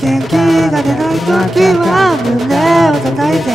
元気が出ない時は胸を叩いて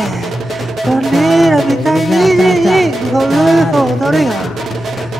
ゴリラみたいににうほ踊るよ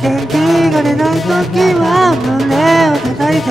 元気が出ない時は胸を叩いて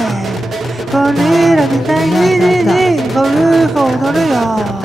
ゴリラみたいににうほ踊るよ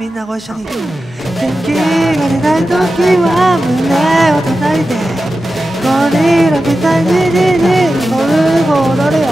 みんなご一緒に。元気が出ない時は胸を叩いてゴリラみたいにリリリボルボ踊るよ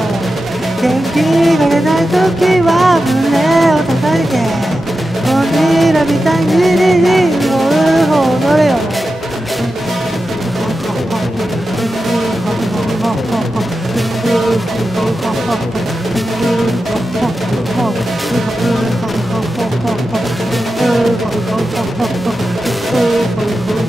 元気が出ない時は胸を叩いてゴリラみたいにリリリボルボ踊るよ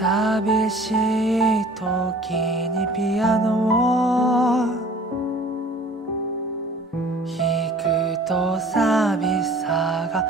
寂しい時にピアノを弾くと寂しさが